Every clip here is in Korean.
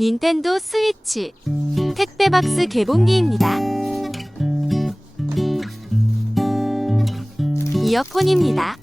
닌텐도 스위치 택배박스 개봉기입니다. 이어폰입니다.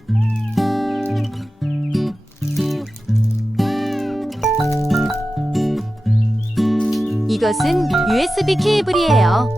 이것은 USB 케이블이에요.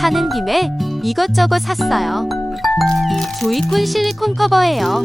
사는 김에 이것저것 샀어요. 조이콘 실리콘 커버예요.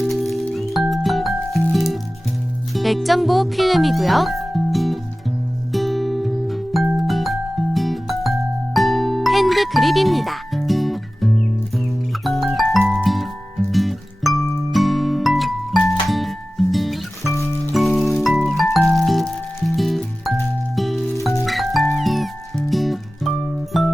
액정보호 필름이고요. 핸드 그립입니다.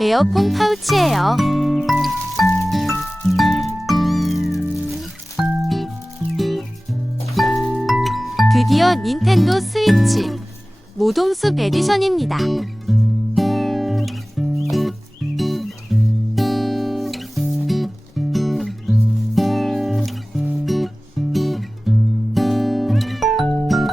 에어폰 파우치예요. 드디어 닌텐도 스위치 모동숲 에디션입니다.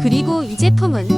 그리고 이 제품은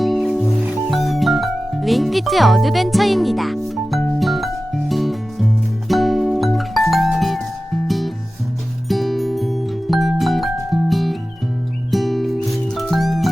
링피트 어드벤처입니다.